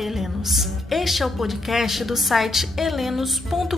Helenos. Este é o podcast do site helenos.com.br,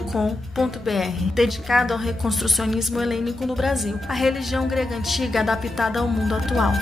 dedicado ao reconstrucionismo helênico no Brasil, a religião grega antiga adaptada ao mundo atual.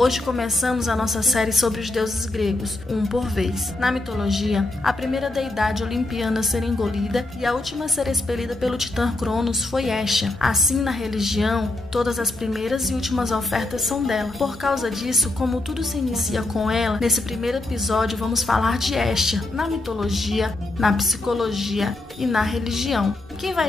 Hoje começamos a nossa série sobre os deuses gregos, um por vez. Na mitologia, a primeira deidade olimpiana a ser engolida e a última a ser expelida pelo titã Cronos foi Hestia. Assim, na religião, todas as primeiras e últimas ofertas são dela. Por causa disso, como tudo se inicia com ela, nesse primeiro episódio vamos falar de Hestia, na mitologia, na psicologia e na religião. Quem vai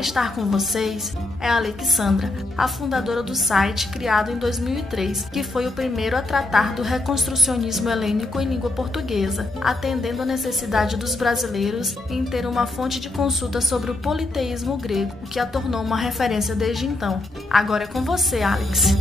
estar com vocês é a Alexandra, a fundadora do site criado em 2003, que foi o primeiro a tratar do reconstrucionismo helênico em língua portuguesa, atendendo a necessidade dos brasileiros em ter uma fonte de consulta sobre o politeísmo grego, o que a tornou uma referência desde então. Agora é com você, Alex.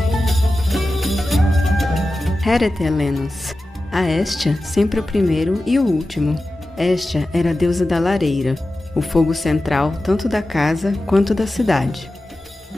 Herete Helenos. A Estia, sempre o primeiro e o último. Estia era a deusa da lareira, o fogo central tanto da casa quanto da cidade.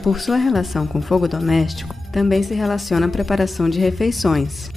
Por sua relação com o fogo doméstico, também se relaciona a preparação de refeições.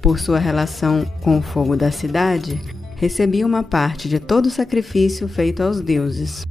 Por sua relação com o fogo da cidade, recebia uma parte de todo o sacrifício feito aos deuses.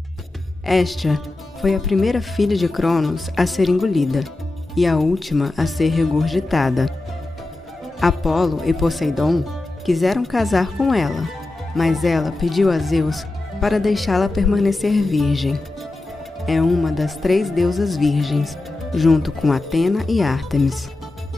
Estia foi a primeira filha de Cronos a ser engolida e a última a ser regurgitada. Apolo e Poseidon quiseram casar com ela, mas ela pediu a Zeus para deixá-la permanecer virgem. É uma das três deusas virgens, junto com Atena e Ártemis.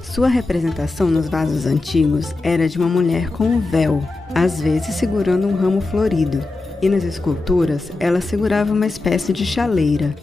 Sua representação nos vasos antigos era de uma mulher com um véu, às vezes segurando um ramo florido, e nas esculturas ela segurava uma espécie de chaleira.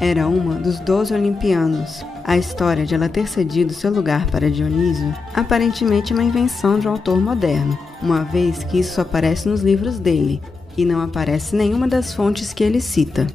Era uma dos doze olimpianos. A história de ela ter cedido seu lugar para Dionísio aparentemente é uma invenção de um autor moderno, uma vez que isso aparece nos livros dele, e não aparece nenhuma das fontes que ele cita.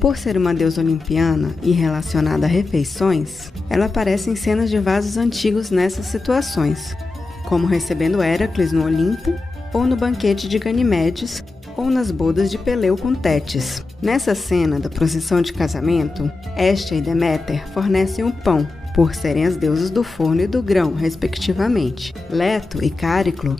Por ser uma deusa olimpiana e relacionada a refeições, ela aparece em cenas de vasos antigos nessas situações, como recebendo Heracles no Olimpo, ou no banquete de Ganimedes, ou nas bodas de Peleu com Tétis. Nessa cena da procissão de casamento, Hestia e Deméter fornecem o pão, por serem as deusas do forno e do grão, respectivamente. Leto e Cáriclo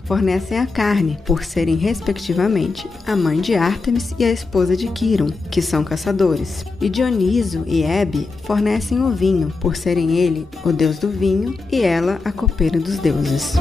fornecem a carne, por serem, respectivamente, a mãe de Ártemis e a esposa de Quiron, que são caçadores. E Dioniso e Hebe fornecem o vinho, por serem ele o deus do vinho e ela a copeira dos deuses.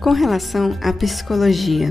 Com relação à psicologia,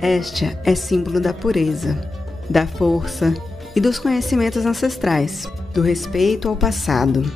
Estia é símbolo da pureza, da força e dos conhecimentos ancestrais do respeito ao passado.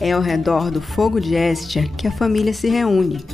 É ao redor do fogo de Estia que a família se reúne.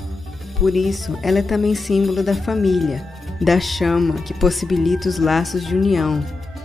Por isso, ela é também símbolo da família, da chama que possibilita os laços de união.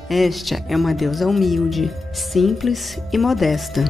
Estia é uma deusa humilde, simples e modesta.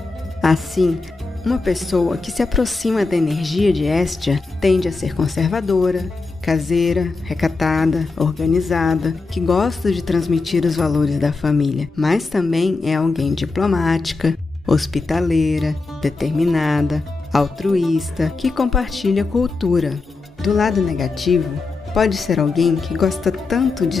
Assim, uma pessoa que se aproxima da energia de Estia tende a ser conservadora, caseira, recatada, organizada, que gosta de transmitir os valores da família, mas também é alguém diplomática, hospitaleira, determinada, altruísta, que compartilha cultura. Do lado negativo, pode ser alguém que gosta tanto de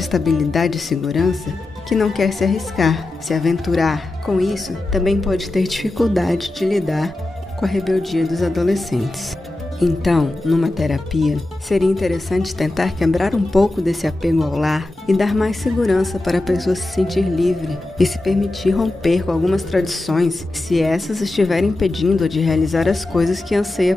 estabilidade e segurança que não quer se arriscar, se aventurar. Com isso, também pode ter dificuldade de lidar com a rebeldia dos adolescentes. Então, numa terapia, seria interessante tentar quebrar um pouco desse apego ao lar e dar mais segurança para a pessoa se sentir livre e se permitir romper com algumas tradições se essas estiverem impedindo-a de realizar as coisas que anseia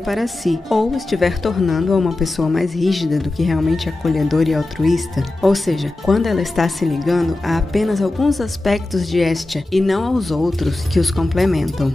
para si ou estiver tornando-a uma pessoa mais rígida do que realmente acolhedora e altruísta, ou seja, quando ela está se ligando a apenas alguns aspectos de Estia e não aos outros que os complementam.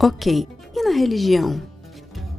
Ok, e na religião?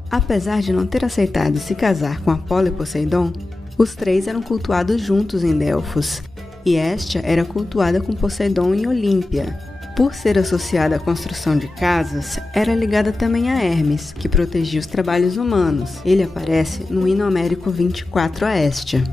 Apesar de não ter aceitado se casar com Apolo e Poseidon, os três eram cultuados juntos em Delfos, e Estia era cultuada com Poseidon em Olímpia. Por ser associada à construção de casas, era ligada também a Hermes, que protegia os trabalhos humanos. Ele aparece no hino homérico 24 a Estia.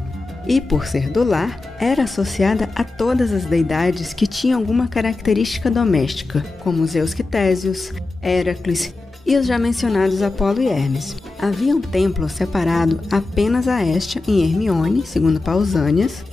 E por ser do lar, era associada a todas as deidades que tinham alguma característica doméstica, como Zeus Quitésios, Heracles e os já mencionados Apolo e Hermes. Havia um templo separado apenas a Estia em Hermione, segundo Pausânias,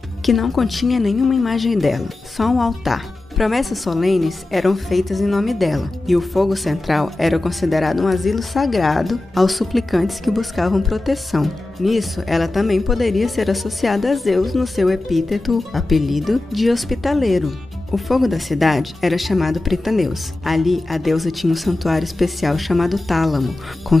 que não continha nenhuma imagem dela, só um altar. Promessas solenes eram feitas em nome dela, e o fogo central era considerado um asilo sagrado aos suplicantes que buscavam proteção. Nisso, ela também poderia ser associada a Zeus no seu epíteto, apelido de hospitaleiro. O fogo da cidade era chamado Pritaneus. Ali, a deusa tinha um santuário especial chamado Tálamo, com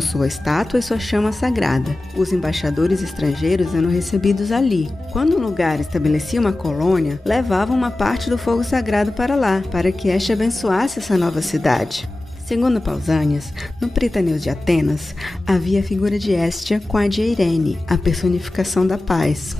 sua estátua e sua chama sagrada. Os embaixadores estrangeiros eram recebidos ali. Quando um lugar estabelecia uma colônia, levavam uma parte do fogo sagrado para lá, para que este abençoasse essa nova cidade. Segundo Pausanias, no Pritaneus de Atenas havia a figura de Hestia com a de Irene, a personificação da paz.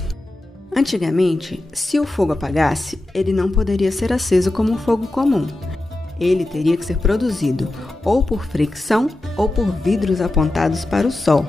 Antigamente, se o fogo apagasse, ele não poderia ser aceso como um fogo comum. Ele teria que ser produzido ou por fricção ou por vidros apontados para o sol.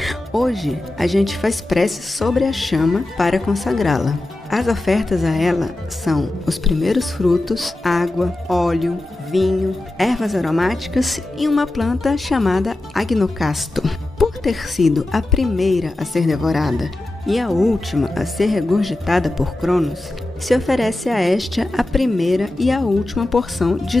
Hoje, a gente faz prece sobre a chama para consagrá-la. As ofertas a ela são os primeiros frutos, água, óleo, vinho, ervas aromáticas e uma planta chamada agnocasto. Por ter sido a primeira a ser devorada e a última a ser regurgitada por Cronos, se oferece a Estia a primeira e a última porção de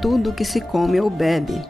tudo que se come ou bebe.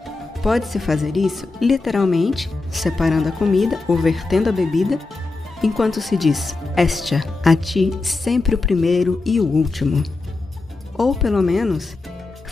Pode-se fazer isso literalmente, separando a comida ou vertendo a bebida, enquanto se diz Estia, a ti sempre o primeiro e o último. Ou pelo menos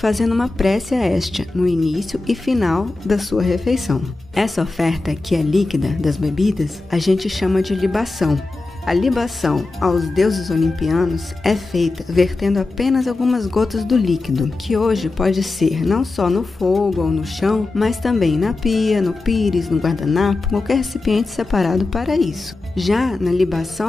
fazendo uma prece a Estia no início e final da sua refeição. Essa oferta, que é líquida das bebidas, a gente chama de libação, a libação aos deuses olimpianos é feita vertendo apenas algumas gotas do líquido, que hoje pode ser não só no fogo ou no chão, mas também na pia, no pires, no guardanapo, qualquer recipiente separado para isso. Já na libação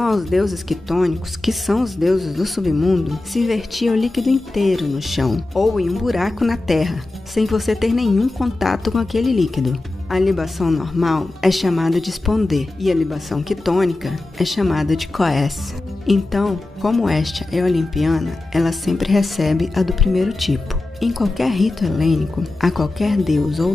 aos deuses quitônicos, que são os deuses do submundo, se vertia o líquido inteiro no chão ou em um buraco na terra, sem você ter nenhum contato com aquele líquido. A libação normal é chamada de esponder e a libação quitônica é chamada de coes. Então, como esta é olimpiana, ela sempre recebe a do primeiro tipo. Em qualquer rito helênico, a qualquer deus ou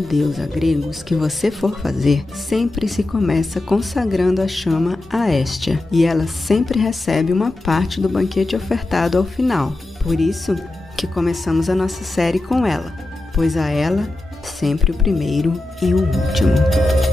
deusa gregos que você for fazer, sempre se começa consagrando a chama a Estia, e ela sempre recebe uma parte do banquete ofertado ao final. Por isso que começamos a nossa série com ela, pois a ela sempre o primeiro e o último.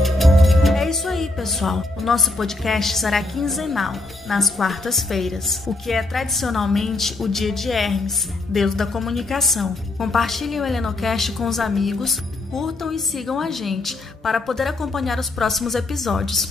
Pessoal. O nosso podcast será quinzenal, nas quartas-feiras, o que é tradicionalmente o dia de Hermes, deus da comunicação. Compartilhem o Helenocast com os amigos, curtam e sigam a gente para poder acompanhar os próximos episódios.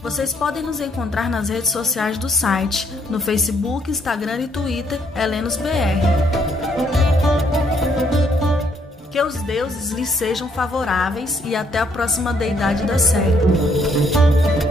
Vocês podem nos encontrar nas redes sociais do site, no Facebook, Instagram e Twitter, HelenosBR. Que os deuses lhes sejam favoráveis e até a próxima deidade da série.